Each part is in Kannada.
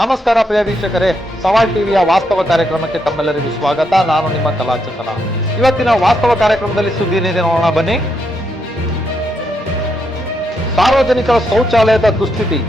ನಮಸ್ಕಾರ ಪ್ರಿಯ ವೀಕ್ಷಕರೇ, ಸವಾಲ್ ಟಿವಿಯ ವಾಸ್ತವ ಕಾರ್ಯಕ್ರಮಕ್ಕೆ ತಮ್ಮೆಲ್ಲರಿಗೂ ಸ್ವಾಗತ. ನಾನು ನಿಮ್ಮ ಕಲಾಚತನ ಇವತ್ತಿನ ವಾಸ್ತವ ಕಾರ್ಯಕ್ರಮದಲ್ಲಿ ಸುದ್ದಿ ನೋಡೋಣ ಬನ್ನಿ. ಸಾರ್ವಜನಿಕರ ಶೌಚಾಲಯದ ದುಸ್ಥಿತಿ.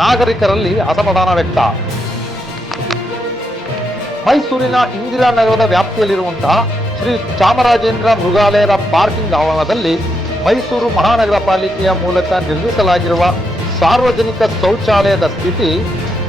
ನಾಗರಿಕರಲ್ಲಿ ಅಸಮಾಧಾನ ವ್ಯಕ್ತ. ಮೈಸೂರಿನ ಇಂದಿರಾನಗರದ ವ್ಯಾಪ್ತಿಯಲ್ಲಿರುವಂತಹ ಶ್ರೀ ಚಾಮರಾಜೇಂದ್ರ ಮೃಗಾಲಯದ ಪಾರ್ಕಿಂಗ್ ಆವರಣದಲ್ಲಿ ಮೈಸೂರು ಮಹಾನಗರ ಪಾಲಿಕೆಯ ಮೂಲಕ ನಿರ್ಮಿಸಲಾಗಿರುವ ಸಾರ್ವಜನಿಕ ಶೌಚಾಲಯದ ಸ್ಥಿತಿ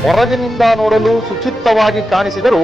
ಹೊರಗಿನಿಂದ ನೋಡಲು ಶುಚಿತ್ವವಾಗಿ ಕಾಣಿಸಿದರೂ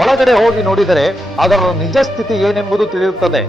ಒಳಗಡೆ ಹೋಗಿ ನೋಡಿದರೆ ಅದರ ನಿಜ ಸ್ಥಿತಿ ಏನೆಂಬುದು ತಿಳಿಯುತ್ತದೆ.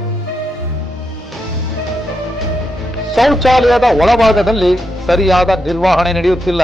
ಶೌಚಾಲಯದ ಒಳಭಾಗದಲ್ಲಿ ಸರಿಯಾದ ನಿರ್ವಹಣೆ ನಡೆಯುತ್ತಿಲ್ಲ.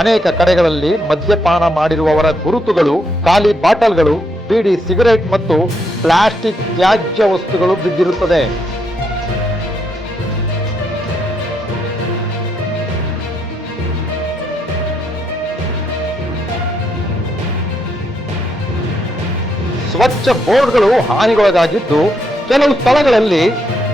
ಅನೇಕ ಕಡೆಗಳಲ್ಲಿ ಮದ್ಯಪಾನ ಮಾಡಿರುವವರ ಗುರುತುಗಳು, ಖಾಲಿ ಬಾಟಲ್ಗಳು, ಬೀಡಿ ಸಿಗರೇಟ್ ಮತ್ತು ಪ್ಲಾಸ್ಟಿಕ್ ತ್ಯಾಜ್ಯ ವಸ್ತುಗಳು ಬಿದ್ದಿರುತ್ತದೆ. ಸ್ವಚ್ಛ ಬೋರ್ಡ್ಗಳು ಹಾನಿಗೊಳಗಾಗಿದ್ದು, ಕೆಲವು ಸ್ಥಳಗಳಲ್ಲಿ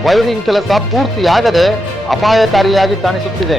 ವೈರಿಂಗ್ ಕೆಲಸ ಪೂರ್ತಿಯಾಗದೆ ಅಪಾಯಕಾರಿಯಾಗಿ ಕಾಣಿಸುತ್ತಿದೆ.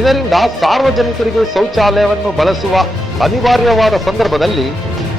ಇದರಿಂದ ಸಾರ್ವಜನಿಕರಿಗೆ ಶೌಚಾಲಯವನ್ನು ಬಳಸುವ ಅನಿವಾರ್ಯವಾದ ಸಂದರ್ಭದಲ್ಲಿ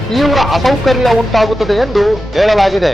ತೀವ್ರ ಅಸೌಕರ್ಯ ಉಂಟಾಗುತ್ತದೆ ಎಂದು ಹೇಳಲಾಗಿದೆ.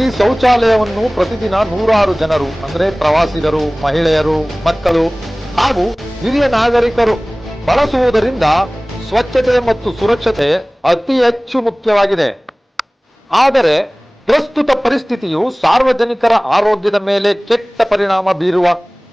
ಈ ಶೌಚಾಲಯವನ್ನು ಪ್ರತಿದಿನ ನೂರಾರು ಜನರು, ಅಂದ್ರೆ ಪ್ರವಾಸಿಗರು, ಮಹಿಳೆಯರು, ಮಕ್ಕಳು ಹಾಗೂ ಹಿರಿಯ ನಾಗರಿಕರು ಬಳಸುವುದರಿಂದ ಸ್ವಚ್ಛತೆ ಮತ್ತು ಸುರಕ್ಷತೆ ಅತಿ ಹೆಚ್ಚು ಮುಖ್ಯವಾಗಿದೆ. ಆದರೆ ಪ್ರಸ್ತುತ ಪರಿಸ್ಥಿತಿಯು ಸಾರ್ವಜನಿಕರ ಆರೋಗ್ಯದ ಮೇಲೆ ಕೆಟ್ಟ ಪರಿಣಾಮ ಬೀರುವ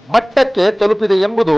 ಮಟ್ಟಕ್ಕೆ ತಲುಪಿದೆ ಎಂಬುದು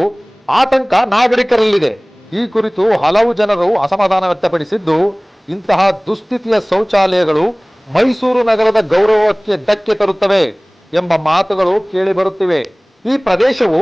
ಆತಂಕ ನಾಗರಿಕರಲ್ಲಿದೆ. ಈ ಕುರಿತು ಹಲವು ಜನರು ಅಸಮಾಧಾನ ವ್ಯಕ್ತಪಡಿಸಿದ್ದು ಇಂತಹ ದುಸ್ಥಿತಿಯ ಶೌಚಾಲಯಗಳು ಮೈಸೂರು ನಗರದ ಗೌರವಕ್ಕೆ ಧಕ್ಕೆ ತರುತ್ತವೆ ಎಂಬ ಮಾತುಗಳು ಕೇಳಿಬರುತ್ತಿವೆ ಈ ಪ್ರದೇಶವು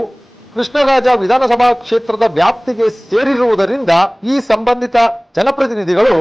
ಕೃಷ್ಣರಾಜ ವಿಧಾನಸಭಾ ಕ್ಷೇತ್ರದ ವ್ಯಾಪ್ತಿಗೆ ಸೇರಿರುವುದರಿಂದ ಈ ಸಂಬಂಧಿತ ಜನಪ್ರತಿನಿಧಿಗಳು,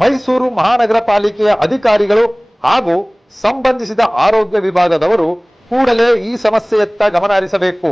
ಮೈಸೂರು ಮಹಾನಗರ ಪಾಲಿಕೆಯ ಅಧಿಕಾರಿಗಳು ಹಾಗೂ ಸಂಬಂಧಿಸಿದ ಆರೋಗ್ಯ ವಿಭಾಗದವರು ಕೂಡಲೇ ಈ ಸಮಸ್ಯೆಯತ್ತ ಗಮನ ಹರಿಸಬೇಕು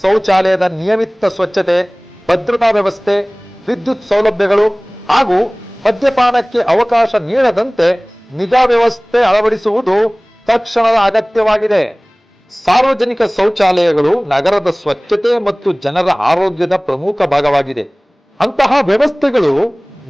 ಶೌಚಾಲಯದ ನಿಯಮಿತ ಸ್ವಚ್ಛತೆ, ಭದ್ರತಾ ವ್ಯವಸ್ಥೆ, ವಿದ್ಯುತ್ ಸೌಲಭ್ಯಗಳು ಹಾಗೂ ಮದ್ಯಪಾನಕ್ಕೆ ಅವಕಾಶ ನೀಡದಂತೆ ನಿಗಾ ವ್ಯವಸ್ಥೆ ಅಳವಡಿಸುವುದು ತಕ್ಷಣದ ಅಗತ್ಯವಾಗಿದೆ. ಸಾರ್ವಜನಿಕ ಶೌಚಾಲಯಗಳು ನಗರದ ಸ್ವಚ್ಛತೆ ಮತ್ತು ಜನರ ಆರೋಗ್ಯದ ಪ್ರಮುಖ ಭಾಗವಾಗಿದೆ. ಅಂತಹ ವ್ಯವಸ್ಥೆಗಳು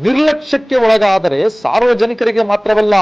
ನಿರ್ಲಕ್ಷ್ಯಕ್ಕೆ ಒಳಗಾದರೆ ಸಾರ್ವಜನಿಕರಿಗೆ ಮಾತ್ರವಲ್ಲ,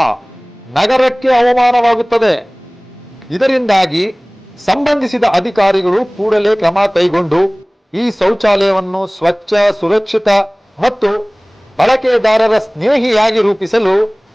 ನಗರಕ್ಕೆ ಅವಮಾನವಾಗುತ್ತದೆ. ಇದರಿಂದಾಗಿ ಸಂಬಂಧಿಸಿದ ಅಧಿಕಾರಿಗಳು ಕೂಡಲೇ ಕ್ರಮ ಕೈಗೊಂಡು ಈ ಶೌಚಾಲಯವನ್ನು ಸ್ವಚ್ಛ, ಸುರಕ್ಷಿತ ಮತ್ತು ಬಳಕೆದಾರರ ಸ್ನೇಹಿಯಾಗಿ ರೂಪಿಸಲು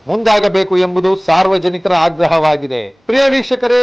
ಮುಂದಾಗಬೇಕು ಎಂಬುದು ಸಾರ್ವಜನಿಕರ ಆಗ್ರಹವಾಗಿದೆ. ಪ್ರಿಯ ವೀಕ್ಷಕರೇ,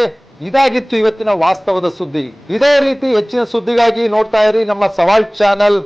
ಇದಾಗಿತ್ತು ಇವತ್ತಿನ ವಾಸ್ತವದ ಸುದ್ದಿ. ಇದೇ ರೀತಿ ಹೆಚ್ಚಿನ ಸುದ್ದಿಗಾಗಿ ನೋಡ್ತಾ ಇರಿ ನಮ್ಮ ಸವಾಲ್ ಚಾನಲ್.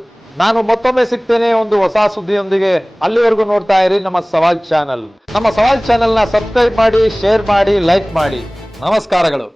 ನಾನು ಮತ್ತೊಮ್ಮೆ ಸಿಗ್ತೇನೆ ಒಂದು ಹೊಸ ಸುದ್ದಿಯೊಂದಿಗೆ. ಅಲ್ಲಿವರೆಗೂ ನೋಡ್ತಾ ಇರಿ ನಮ್ಮ ಸವಾಲ್ ಚಾನಲ್. ನಮ್ಮ ಸವಾಲ್ ಚಾನಲ್ನ ಸಬ್ಸ್ಕ್ರೈಬ್ ಮಾಡಿ, ಶೇರ್ ಮಾಡಿ, ಲೈಕ್ ಮಾಡಿ. ನಮಸ್ಕಾರಗಳು.